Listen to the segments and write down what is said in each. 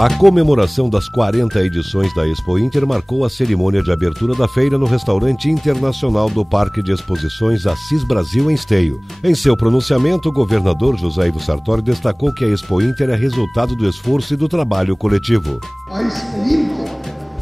A comemoração das 40 edições da Expo Inter marcou a cerimônia de abertura da feira no restaurante internacional do Parque de Exposições Assis Brasil em Esteio. Em seu pronunciamento, o governador José Ivo Sartori destacou que a Expo Inter é resultado do esforço e do trabalho coletivo. A Expo Inter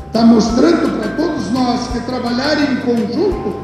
está mostrando para todos nós que trabalhar em conjunto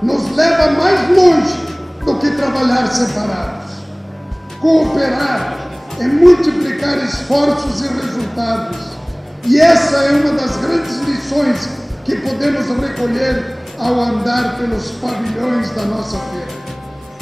nos leva mais longe do que trabalhar separados. Cooperar é multiplicar esforços e resultados. E essa é uma das grandes lições que podemos recolher ao andar pelos pavilhões da nossa feira.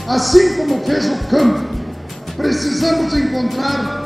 Assim como fez o campo, precisamos encontrar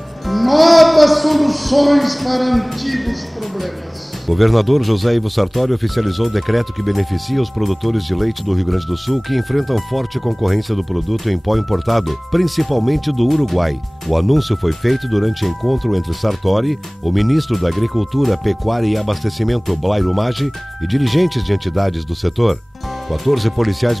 novas soluções para antigos problemas. Governador José Ivo Sartori oficializou o decreto que beneficia os produtores de leite do Rio Grande do Sul que enfrentam forte concorrência do produto em pó importado, principalmente do Uruguai. O anúncio foi feito durante encontro entre Sartori, o ministro da Agricultura, Pecuária e Abastecimento, Blairo Maggi, e dirigentes de entidades do setor. 14 policiais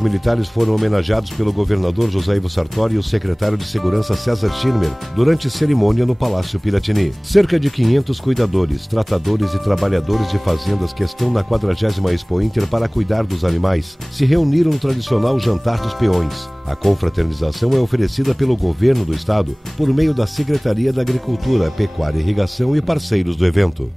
militares foram homenageados pelo governador José Ivo Sartori e o secretário de Segurança César Schirmer durante cerimônia no Palácio Piratini. Cerca de 500 cuidadores, tratadores e trabalhadores de fazendas que estão na 40 Expo Inter para cuidar dos animais se reuniram no tradicional Jantar dos Peões. A confraternização é oferecida pelo governo do estado por meio da Secretaria da Agricultura, Pecuária e Irrigação e parceiros do evento.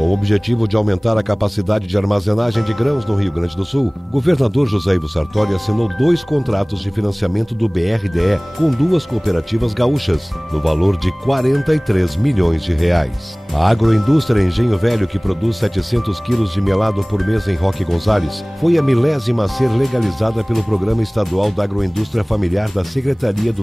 Com o objetivo de aumentar a capacidade de armazenagem de grãos no Rio Grande do Sul, governador José Ivo Sartori assinou dois contratos de financiamento do BRDE com duas cooperativas gaúchas, no valor de 43 milhões de reais. A agroindústria Engenho Velho, que produz 700 quilos de melado por mês em Roque Gonzales, foi a milésima a ser legalizada pelo Programa Estadual da Agroindústria Familiar da Secretaria do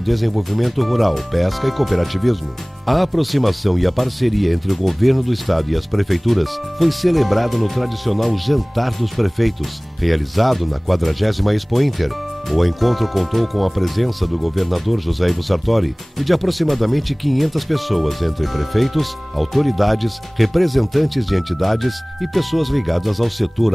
Desenvolvimento Rural, Pesca e Cooperativismo. A aproximação e a parceria entre o governo do estado e as prefeituras foi celebrada no tradicional Jantar dos Prefeitos, realizado na 40 Expo Inter, o encontro contou com a presença do governador José Ivo Sartori e de aproximadamente 500 pessoas, entre prefeitos, autoridades, representantes de entidades e pessoas ligadas ao setor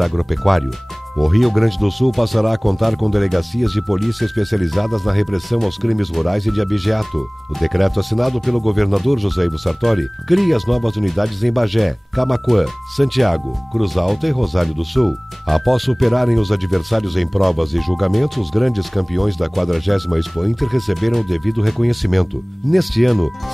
agropecuário. O Rio Grande do Sul passará a contar com delegacias de polícia especializadas na repressão aos crimes rurais e de abigeato. O decreto assinado pelo governador José Ivo Sartori cria as novas unidades em Bagé, Camacuã, Santiago, Cruz Alta e Rosário do Sul. Após superarem os adversários em provas e julgamentos, os grandes campeões da 40 Expo Inter receberam o devido reconhecimento. Neste ano,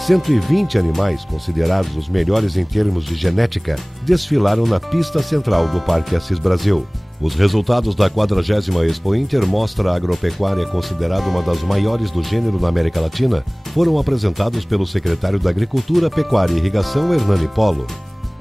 120 animais, considerados os melhores em termos de genética, desfilaram na pista central do Parque Assis Brasil. Os resultados da 40 Expo Inter mostra a agropecuária considerada uma das maiores do gênero na América Latina, foram apresentados pelo secretário da Agricultura, Pecuária e Irrigação, Hernani Polo.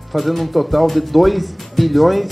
Fazendo um total de 2 bilhões,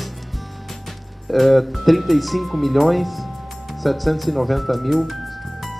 eh, 35 milhões, 790 mil,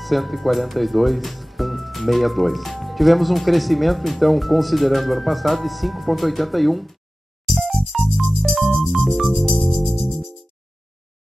142 com 62. Tivemos um crescimento, então, considerando o ano passado, de 5,81